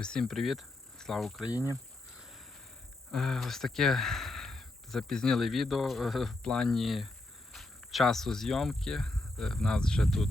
Усім привіт! Слава Україні! Е, Ось таке запізніле відео е, в плані часу зйомки. Е, В нас вже тут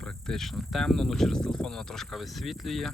практично темно, ну через телефон воно трошки висвітлює.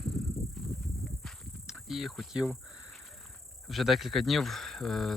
І хотів вже декілька днів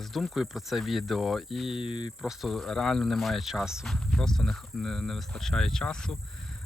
з думкою про це відео і просто реально немає часу. Просто не, не, не вистачає часу.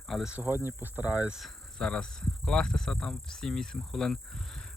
Але сьогодні постараюсь зараз вкластися там в 7-8 хвилин,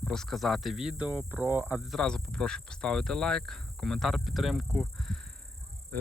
розказати відео про. А зразу попрошу поставити лайк, коментар підтримку. Е,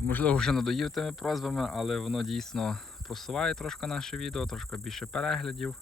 можливо, вже надоїв тими просьбами, але воно дійсно просуває трошки наше відео, трошки більше переглядів,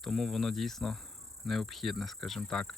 тому воно дійсно необхідне, скажімо так.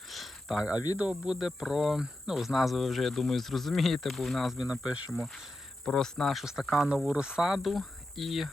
Так, а відео буде про, ну, з назви вже, я думаю, зрозумієте, бо в назві напишемо про нашу стаканову розсаду і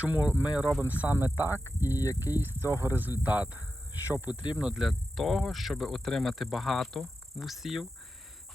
чому ми робимо саме так і який з цього результат. Що потрібно для того, щоб отримати багато вусів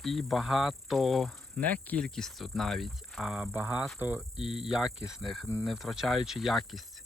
і багато, не кількість тут навіть, а багато і якісних, не втрачаючи якість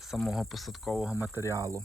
самого посадкового матеріалу.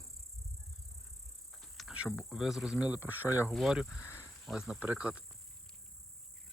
Щоб ви зрозуміли, про що я говорю. Ось, наприклад,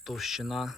товщина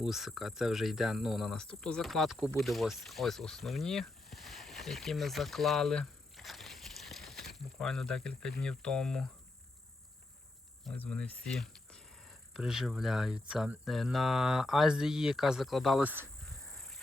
вусика. Це вже йде ну, на наступну закладку. Буде ось, ось основні, які ми заклали буквально декілька днів тому. Ось вони всі приживляються. Е, На Азії, яка закладалась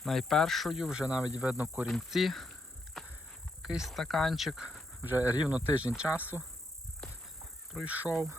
найпершою, вже навіть видно корінці. Якийсь стаканчик. Вже рівно тиждень часу пройшов.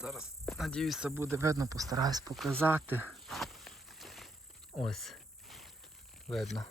Зараз, надіюся, буде видно, постараюсь показати. Ось. Видно.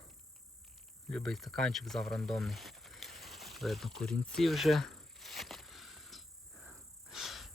Любий стаканчик взяв рандомний. Видно корінці вже.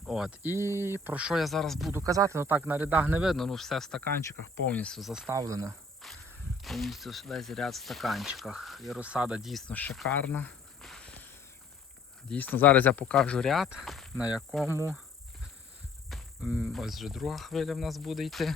От. І про що я зараз буду казати? Ну так на рядах не видно, ну все в стаканчиках повністю заставлено. Повністю весь ряд в стаканчиках. І розсада дійсно шикарна. Дійсно, зараз я покажу ряд, на якому Ось вже друга хвиля в нас буде йти,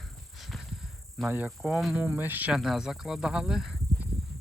на якому ми ще не закладали.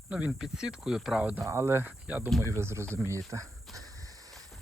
Ну він під сіткою, правда, але я думаю, ви зрозумієте.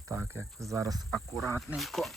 Так, як зараз акуратненько.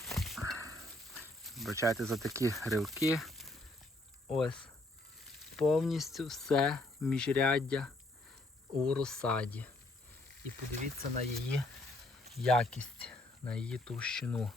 Вибачайте за такі ривки. Ось. Повністю все міжряддя у розсаді. І подивіться на її якість, на її товщину.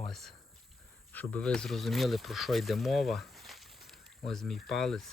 Ось. Щоб ви зрозуміли, про що йде мова. Ось мій палець,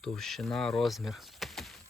товщина, розмір.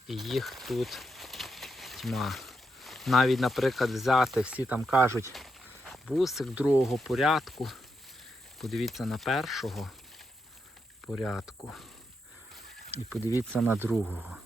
І їх тут тьма. Навіть, наприклад, взяти, всі там кажуть, бусик другого порядку. Подивіться на першого порядку. І подивіться на другого.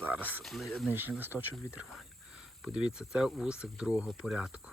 Зараз нижній листочок відриваю. Подивіться, це вусик другого порядку.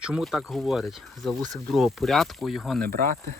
Чому так говорять? За вусик другого порядку його не брати.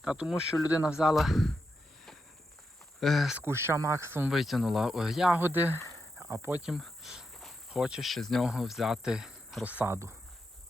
Та тому що людина взяла е, з куща максимум витягнула е, ягоди, а потім хоче ще з нього взяти розсаду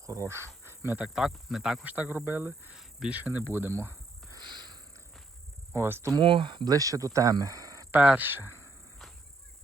хорошу. Ми, так, так, ми також так робили, більше не будемо. Ось, тому ближче до теми. Перше.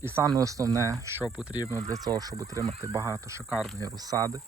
І саме основне, що потрібно для цього, щоб отримати багато шикарної розсади,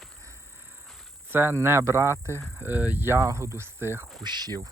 це не брати е, ягоду з цих кущів.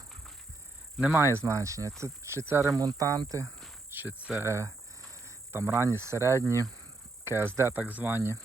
Немає значення, це, чи це ремонтанти, чи це там ранні, середні, КСД так звані.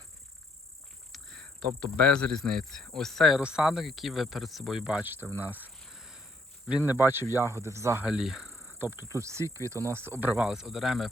Тобто без різниці. Ось цей розсадник, який ви перед собою бачите в нас, він не бачив ягоди взагалі. Тобто тут всі квітоноси обривались. Одереми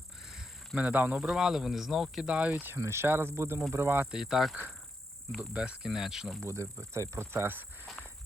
ми недавно обривали, вони знов кидають, ми ще раз будемо обривати і так безкінечно буде цей процес.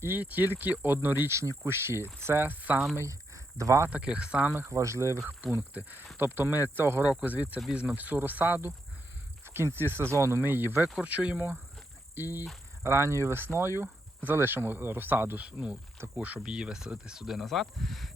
І тільки однорічні кущі. Це самий, два таких самих важливих пункти. Тобто ми цього року звідси візьмемо всю розсаду, в кінці сезону ми її викорчуємо і ранньою весною залишимо розсаду ну, таку, щоб її висадити сюди назад.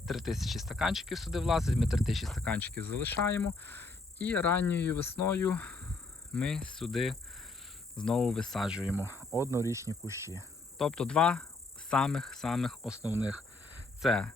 3000 стаканчиків сюди влазить, ми 3000 стаканчиків залишаємо. І ранньою весною ми сюди знову висаджуємо однорічні кущі. Тобто два самих-самих основних. Це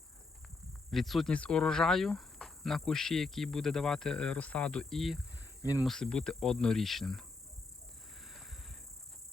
відсутність урожаю на кущі, який буде давати е, розсаду, і він мусить бути однорічним.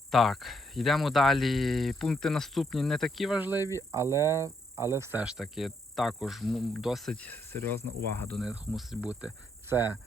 Так, йдемо далі. Пункти наступні не такі важливі, але, але все ж таки також досить серйозна увага до них мусить бути. Це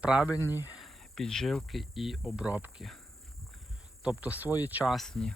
правильні підживки і обробки. Тобто своєчасні,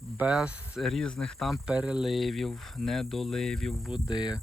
без різних там переливів, недоливів води,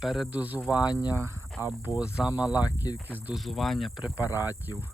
передозування або замала кількість дозування препаратів,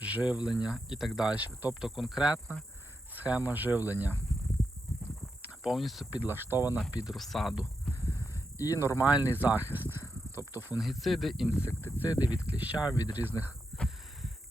живлення і так далі. Тобто конкретна схема живлення повністю підлаштована під розсаду. І нормальний захист. Тобто фунгіциди, інсектициди від кліща, від різних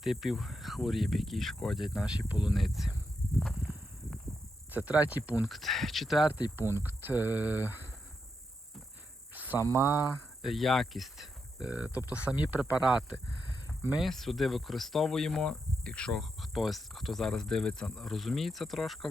типів хворіб, які шкодять нашій полуниці. Це третій пункт. Четвертий пункт. е, Сама якість, е, тобто самі препарати. Ми сюди використовуємо, якщо хтось, хто зараз дивиться, розуміється трошки,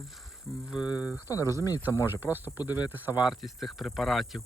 в, хто не розуміється, може просто подивитися вартість цих препаратів.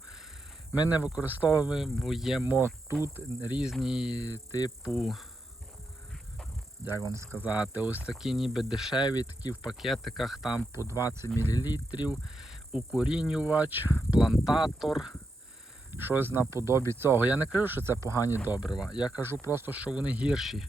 Ми не використовуємо тут різні типу, як вам сказати, ось такі ніби дешеві, такі в пакетиках там по 20 мл, укорінювач, плантатор, щось наподобі цього. Я не кажу, що це погані добрива. Я кажу просто, що вони гірші,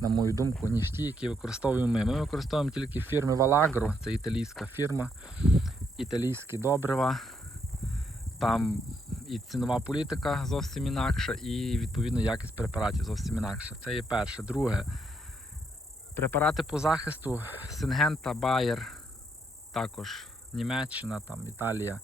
на мою думку, ніж ті, які використовуємо ми. Ми використовуємо тільки фірми Valagro, це італійська фірма, італійські добрива. Там і цінова політика зовсім інакша, і відповідно якість препаратів зовсім інакша. Це є перше. Друге, препарати по захисту Сингента, Bayer, також Німеччина, там, Італія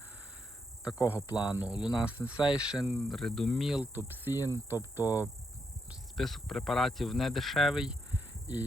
такого плану. Luna Sensation, Redumil, Topsin, тобто список препаратів не дешевий і,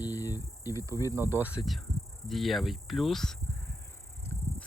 і відповідно досить дієвий. Плюс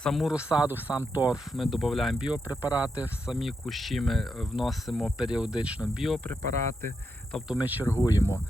саму розсаду, сам торф ми додаємо біопрепарати, в самі кущі ми вносимо періодично біопрепарати, тобто ми чергуємо.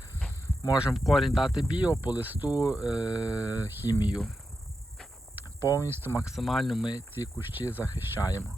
Можемо корінь дати біо, по листу е- хімію. Повністю максимально ми ці кущі захищаємо.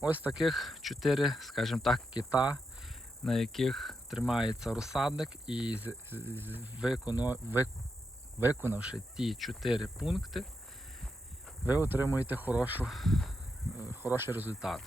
Ось таких чотири, скажімо так, кита, на яких тримається розсадник, і з- з- виконо- ви- виконавши ті чотири пункти, ви отримуєте хорошу, хороший результат.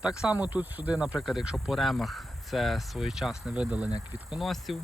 Так само тут сюди, наприклад, якщо по ремах це своєчасне видалення квітконосів,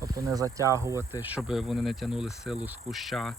тобто не затягувати, щоб вони не тягнули силу з куща.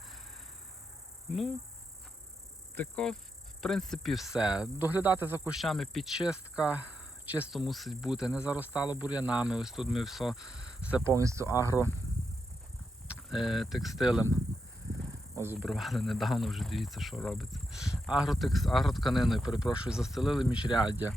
Ну, тако, в принципі, все. Доглядати за кущами підчистка, чисто мусить бути, не заростало бур'янами. Ось тут ми все, все повністю агро е. Ось обривали недавно, вже дивіться, що робиться. Агротекс, агротканиною, перепрошую, застелили міжряддя.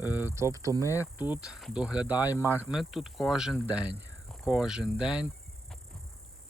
Е, тобто ми тут доглядаємо, ми тут кожен день. Кожен день,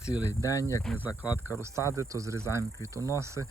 цілий день, як не закладка розсади, то зрізаємо квітоноси,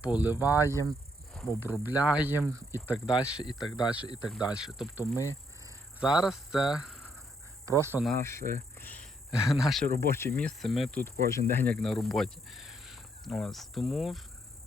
поливаємо, обробляємо і так далі, і так далі, і так далі. Тобто ми зараз це просто наше, наше робоче місце. Ми тут кожен день як на роботі. Ось, тому.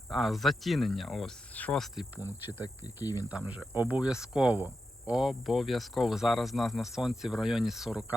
А, затінення, ось, шостий пункт, чи так, який він там вже. Обов'язково. Обов'язково. Зараз у нас на сонці в районі 40.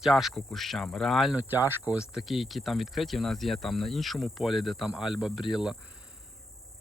Тяжко кущам, реально тяжко. Ось такі, які там відкриті, в нас є там на іншому полі, де там Альба Бріла.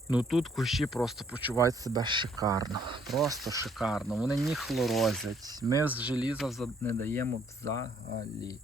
Ну тут кущі просто почувають себе шикарно. Просто шикарно. Вони не хлорозять. Ми з желіза не даємо взагалі.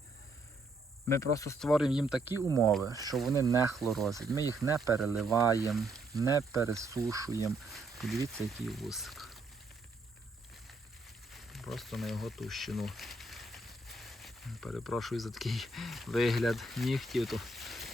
Ми просто створюємо їм такі умови, що вони не хлорозять. Ми їх не переливаємо, не пересушуємо. Подивіться, який вусик. Просто на його товщину. Перепрошую за такий вигляд нігтів, то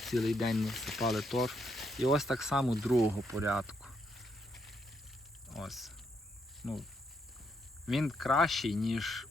цілий день насипали торф. І ось так само другого порядку. Ось. Ну, він кращий, ніж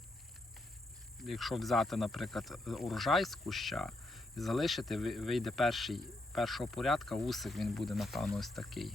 якщо взяти, наприклад, урожай з куща і залишити, вийде перший, першого порядка, вусик він буде, напевно, ось такий.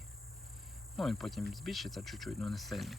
Ну, він потім збільшиться чуть-чуть, але не сильно.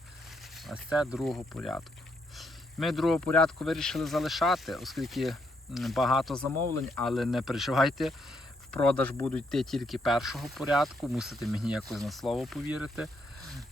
Ось це другого порядку. Ми другого порядку вирішили залишати, оскільки багато замовлень, але не переживайте, в продаж будуть йти тільки першого порядку, мусите мені якось на слово повірити.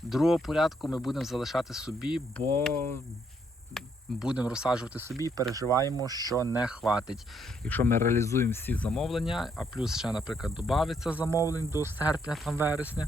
Другого порядку ми будемо залишати собі, бо будемо розсаджувати собі і переживаємо, що не хватить. Якщо ми реалізуємо всі замовлення, а плюс ще, наприклад, додається замовлень до серпня там вересня,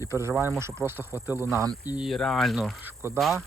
і переживаємо, що просто хватило нам. І реально шкода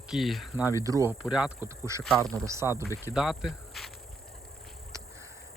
такі навіть другого порядку, таку шикарну розсаду викидати.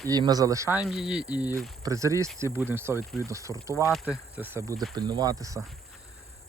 І ми залишаємо її, і при зрізці будемо все відповідно сортувати, це все буде пильнуватися.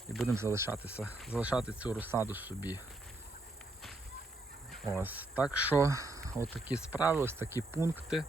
І будемо залишатися, залишати цю розсаду собі. Ось. Так що, от такі справи, ось такі пункти.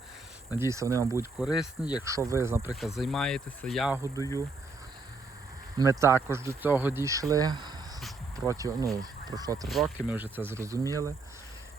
Надіюся, вони вам будуть корисні. Якщо ви, наприклад, займаєтеся ягодою, ми також до цього дійшли. Проти, ну, пройшло три роки, ми вже це зрозуміли.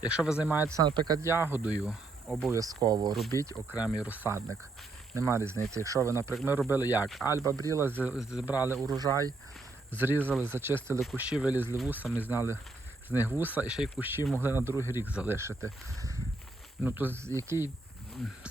Якщо ви займаєтеся, наприклад, ягодою, обов'язково робіть окремий розсадник. Нема різниці. Якщо ви, наприклад, ми робили як? Альба бріла, зібрали урожай, зрізали, зачистили кущі, вилізли вуса, ми зняли з них вуса і ще й кущі могли на другий рік залишити. Ну то який,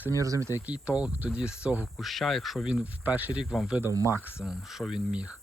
самі розумієте, який толк тоді з цього куща, якщо він в перший рік вам видав максимум, що він міг.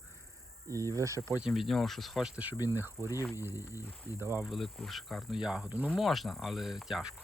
І ви ще потім від нього щось хочете, щоб він не хворів і, і, і давав велику шикарну ягоду. Ну можна, але тяжко.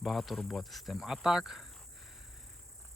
Багато роботи з тим. А так,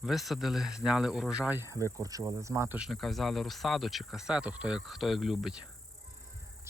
висадили, зняли урожай, викорчували. З маточника взяли розсаду чи касету, хто як, хто як любить.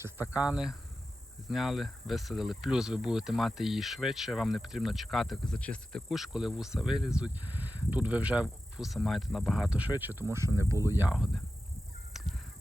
Чи стакани зняли, висадили. Плюс ви будете мати її швидше, вам не потрібно чекати, зачистити кущ, коли вуса вилізуть. Тут ви вже вуса маєте набагато швидше, тому що не було ягоди.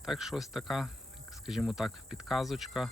Так що ось така, скажімо так, підказочка.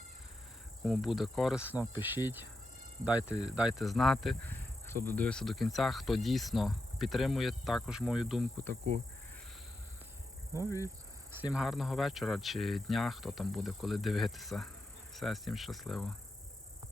Кому буде корисно, пишіть, дайте, дайте знати, хто додивився до кінця, хто дійсно підтримує також мою думку таку. Ну і всім гарного вечора чи дня, хто там буде коли дивитися. Все, всім щасливо.